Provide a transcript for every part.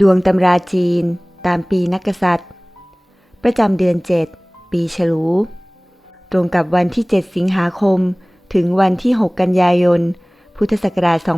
ดวงตำราจีนตามปีนักกษัตริย์ ประจำเดือน7ปีฉลู ตรงกับวันที่ 7 สิงหาคม ถึงวันที่ 6 กันยายน พุทธศักราช 2564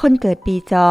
คนเกิดปีจอ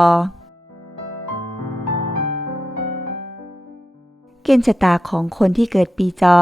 เกณฑ์ชะตาของคนที่เกิดปีจอ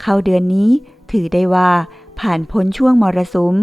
เข้าเดือนนี้ ถือได้ว่าผ่านพ้นช่วงมรสุม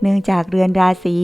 เนื่องจากเรือนราศี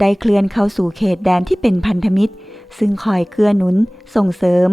ได้เคลื่อนเข้าสู่เขตแดนที่เป็นพันธมิตร ซึ่งคอยเกื้อหนุนส่งเสริม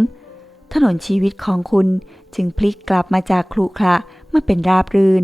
ถนนชีวิตของคุณจึงพลิกกลับมาจากครุขระมาเป็นราบรื่น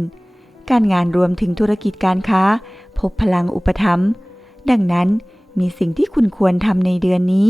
การงานรวมถึงธุรกิจการค้า พบพลังอุปถัมภ์ดังนั้นมีสิ่งที่คุณควรทำในเดือนนี้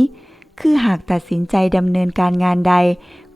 คือหากตัดสินใจดำเนินการงานใด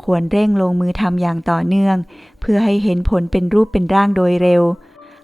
ควรเร่งลงมือทำอย่างต่อเนื่อง เพื่อให้เห็นผลเป็นรูปเป็นร่างโดยเร็ว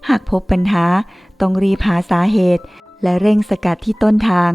หากพบปัญหา ต้องรีบหาสาเหตุ และเร่งสกัดที่ต้นทาง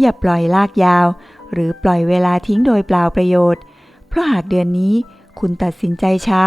อย่าปล่อยลากยาว หรือปล่อยเวลาทิ้งโดยเปล่าประโยชน์ เพราะหากเดือนนี้คุณตัดสินใจช้า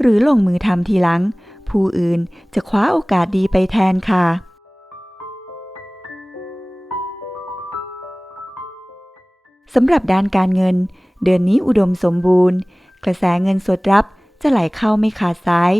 หรือลงมือทำทีหลัง ผู้อื่นจะคว้าโอกาสดีไปแทนค่ะ สำหรับด้านการเงิน เดือนนี้อุดมสมบูรณ์ กระแสเงินสดรับจะไหลเข้าไม่ขาดสาย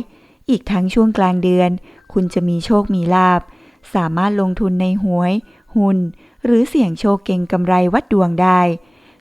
อีกทั้งช่วงกลางเดือน คุณจะมีโชคมีลาบ สามารถลงทุนในหวย หุ้น หรือเสี่ยงโชคเก่งกำไรวัดดวงได้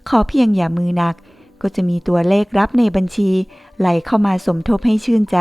ขอเพียงอย่ามือหนัก ก็จะมีตัวเลขรับในบัญชี ไหลเข้ามาสมทบให้ชื่นใจ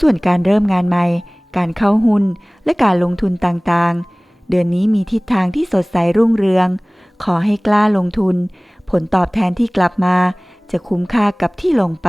ส่วนการเริ่มงานใหม่ การเข้าหุ้น และการลงทุนต่างๆ เดือนนี้มีทิศทางที่สดใสรุ่งเรือง ขอให้กล้าลงทุน ผลตอบแทนที่กลับมา จะคุ้มค่ากับที่ลงไป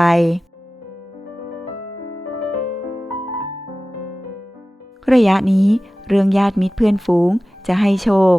ระยะนี้เรื่องญาติมิตรเพื่อนฝูงจะให้โชค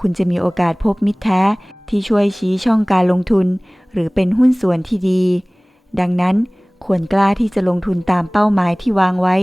คุณจะมีโอกาสพบมิตรแท้ที่ช่วยชี้ช่องการลงทุน หรือเป็นหุ้นส่วนที่ดี ดังนั้นควรกล้าที่จะลงทุนตามเป้าหมายที่วางไว้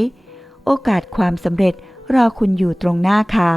โอกาสความสำเร็จรอคุณอยู่ตรงหน้าค่ะ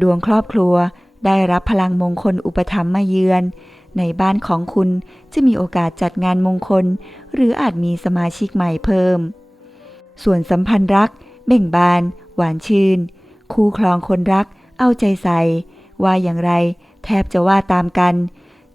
ดวงครอบครัวได้รับพลังมงคลอุปถัมภ์มาเยือน ในบ้านของคุณจะมีโอกาสจัดงานมงคล หรืออาจมีสมาชิกใหม่เพิ่ม ส่วนสัมพันธ์รัก เบ่งบาน หวานชื่น คู่ครองคนรัก เอาใจใส่ ว่าอย่างไร แทบจะว่าตามกัน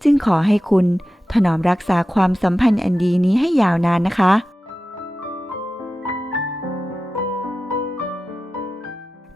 จึงขอให้คุณ ถนอมรักษาความสัมพันธ์อันดีนี้ให้ยาวนานนะคะ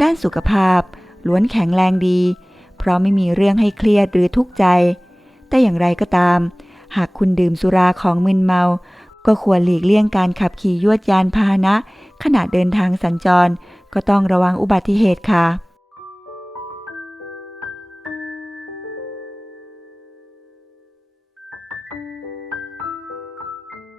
ด้านสุขภาพ ล้วนแข็งแรงดี เพราะไม่มีเรื่องให้เครียดหรือทุกข์ใจ แต่อย่างไรก็ตาม หากคุณดื่มสุราของมึนเมา ก็ควรหลีกเลี่ยงการขับขี่ยวดยานพาหนะ ขณะเดินทางสัญจร ก็ต้องระวังอุบัติเหตุค่ะ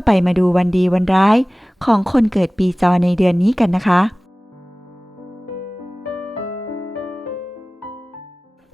ต่อไปมาดูวันดีวันร้าย ของคนเกิดปีจอในเดือนนี้กันนะคะ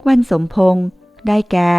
วันสมพงษ์ได้แก่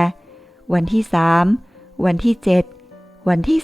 วันที่ 3 วันที่ 7 วันที่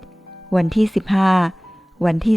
11 วันที่ 15 วันที่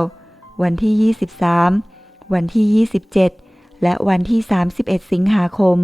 19 วันที่ 23 วันที่ 27 และวันที่ 31 สิงหาคม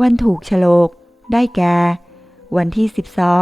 วันถูกฉลก ได้แก่ วันที่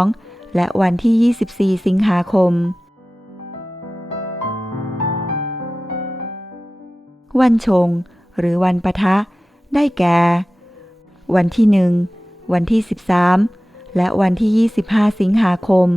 12 และวันที่ 24 สิงหาคม วันชง หรือวันปะทะ ได้แก่ วันที่1วันที่ 13 และวันที่ 25 สิงหาคม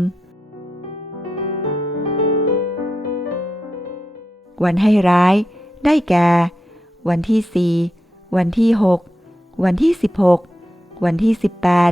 วันให้ร้าย ได้แก่ วันที่ 4 วันที่ 6 วันที่ 16 วันที่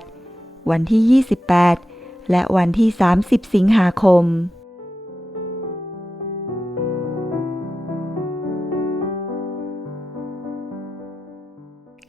18 วันที่ 28 และวันที่ 30 สิงหาคม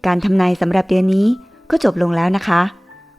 การทำนายสำหรับเดือนนี้ก็จบลงแล้วนะคะ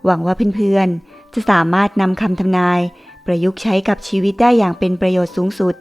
หวังว่าเพื่อนๆ จะสามารถนำคำทำนายประยุกต์ใช้กับชีวิตได้อย่างเป็นประโยชน์สูงสุด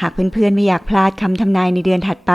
หากเพื่อนๆ ไม่อยากพลาดคำทำนายในเดือนถัดไป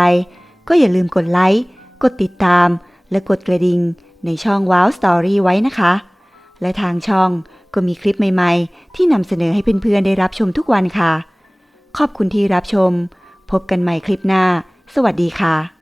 ก็อย่าลืมกดไลค์ กดติดตาม และกดกระดิ่ง ในช่อง Wow Story ไว้นะคะ และทางช่องก็มีคลิปใหม่ๆ ที่นำเสนอให้เพื่อนๆ ได้รับชมทุกวันค่ะ ขอบคุณที่รับชม พบกันใหม่คลิปหน้า สวัสดีค่ะ